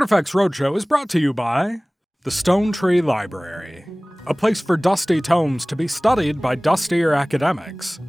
Artifacts Roadshow is brought to you by the Stone Tree Library, a place for dusty tomes to be studied by dustier academics.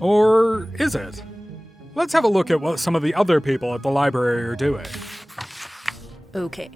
Or is it? Let's have a look at what some of the other people at the library are doing. Okay.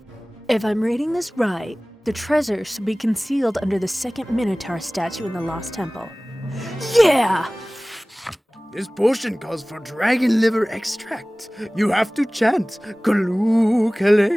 If I'm reading this right, the treasure should be concealed under the second Minotaur statue in the Lost Temple. Yeah! This potion calls for dragon liver extract. You have to chant Kalukale,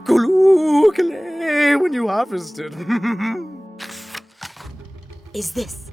Kalukale when you harvest it. Is this?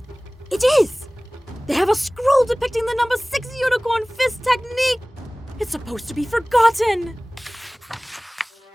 It is! They have a scroll depicting the number six unicorn fist technique! It's supposed to be forgotten!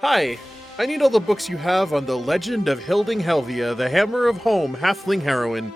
Hi, I need all the books you have on the legend of Hilding Helvia, the Hammer of Home halfling heroine.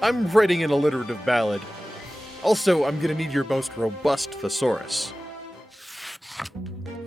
I'm writing an alliterative ballad. Also, I'm gonna need your most robust thesaurus.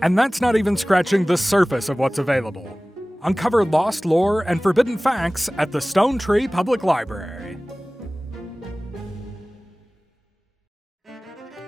And that's not even scratching the surface of what's available. Uncover lost lore and forbidden facts at the Stone Tree Public Library.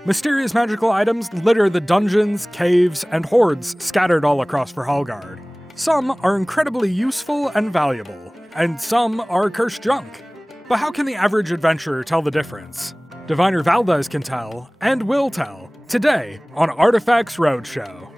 Mysterious magical items litter the dungeons, caves, and hordes scattered all across Verhalgard. Some are incredibly useful and valuable, and some are cursed junk. But how can the average adventurer tell the difference? Diviner Valdez can tell, and will tell, today on Artifacts Roadshow.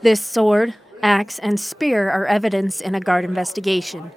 This sword, axe, and spear are evidence in a guard investigation.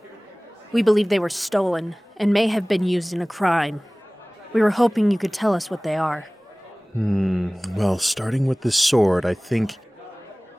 We believe they were stolen and may have been used in a crime. We were hoping you could tell us what they are. Hmm. Well, starting with this sword, I think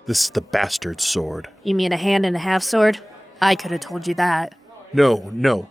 this is the bastard sword. You mean a hand and a half sword? I could have told you that. No, no,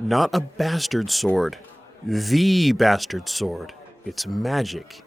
not a bastard sword. The bastard sword. It's magic.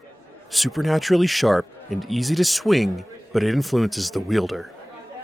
Supernaturally sharp and easy to swing, but it influences the wielder.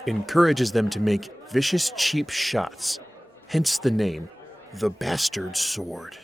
Encourages them to make vicious, cheap shots. Hence the name, the bastard sword.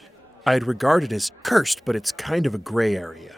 I'd regard it as cursed, but it's kind of a gray area.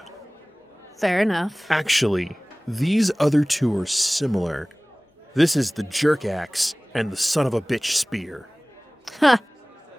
Fair enough. Actually, these other two are similar. This is the jerk axe and the son of a bitch spear.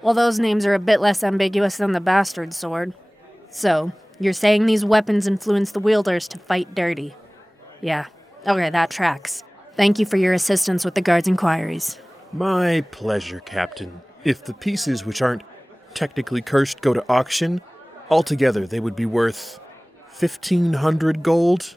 Well, those names are a bit less ambiguous than the bastard sword. So, you're saying these weapons influence the wielders to fight dirty? Yeah. Okay, that tracks. Thank you for your assistance with the guard's inquiries. My pleasure, Captain. If the pieces which aren't technically cursed go to auction, altogether they would be worth 1500 gold.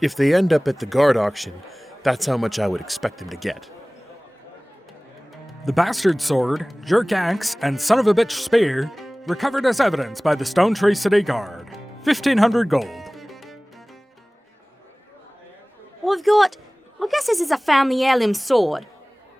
If they end up at the guard auction, that's how much I would expect them to get. The bastard sword, jerk axe, and son of a bitch spear recovered as evidence by the Stone Tree City Guard. 1500 gold. Well, I've got. I guess this is a family heirloom sword.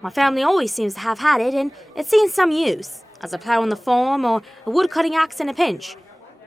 My family always seems to have had it, and it's seen some use, as a plough on the farm or a wood cutting axe in a pinch.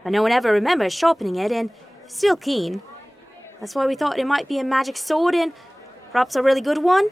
But no one ever remembers sharpening it, and still keen. That's why we thought it might be a magic sword, and perhaps a really good one.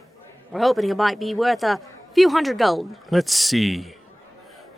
We're hoping it might be worth a few hundred gold. Let's see.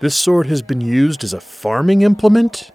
This sword has been used as a farming implement?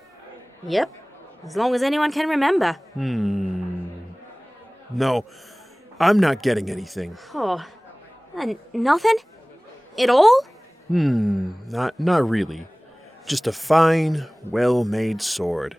Yep, as long as anyone can remember. Hmm. No, I'm not getting anything. Oh, and nothing? At all? Hmm, not not really. Just a fine, well-made sword.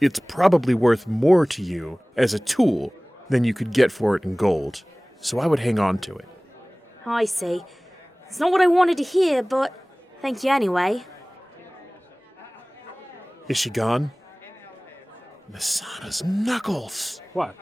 It's probably worth more to you as a tool than you could get for it in gold. So I would hang on to it. I see. It's not what I wanted to hear, but thank you anyway. Is she gone? Masada's knuckles. What?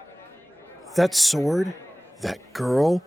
That sword, that girl,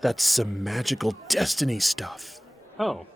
that's some magical destiny stuff. Oh.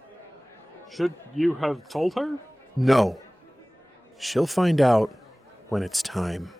Should you have told her? No. She'll find out when it's time.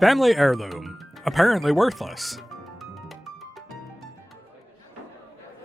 Family heirloom. Apparently worthless.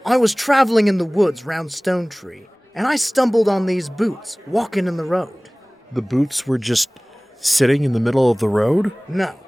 I was traveling in the woods round Stone Tree, and I stumbled on these boots walking in the road. The boots were just sitting in the middle of the road? No,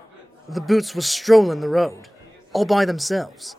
the boots were strolling the road, all by themselves.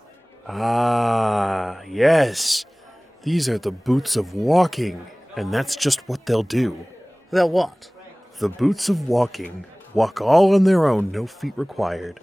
Ah, yes. These are the boots of walking, and that's just what they'll do. They'll what? The boots of walking walk all on their own, no feet required,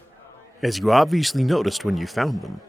as you obviously noticed when you found them.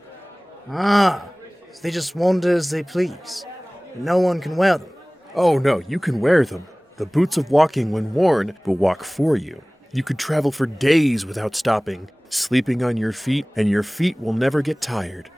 Ah, so they just wander as they please. No one can wear them. Oh no, you can wear them. The boots of walking, when worn, will walk for you. You could travel for days without stopping, sleeping on your feet, and your feet will never get tired.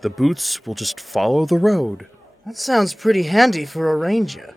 The boots will just follow the road. That sounds pretty handy for a ranger.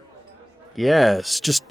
Yes, just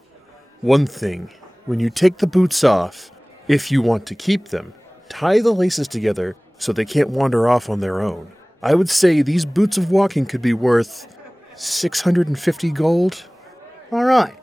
one thing. When you take the boots off, if you want to keep them, tie the laces together so they can't wander off on their own. I would say these boots of walking could be worth 650 gold. All right.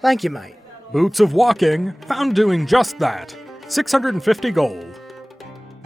Thank you, mate. Boots of Walking, found doing just that 650 gold.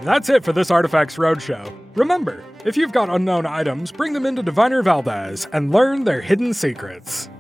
That's it for this Artifacts Roadshow. Remember, if you've got unknown items, bring them into Diviner Valdez and learn their hidden secrets.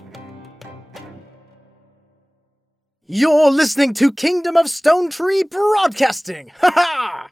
You're listening to Kingdom of Stone Tree Broadcasting! Ha ha!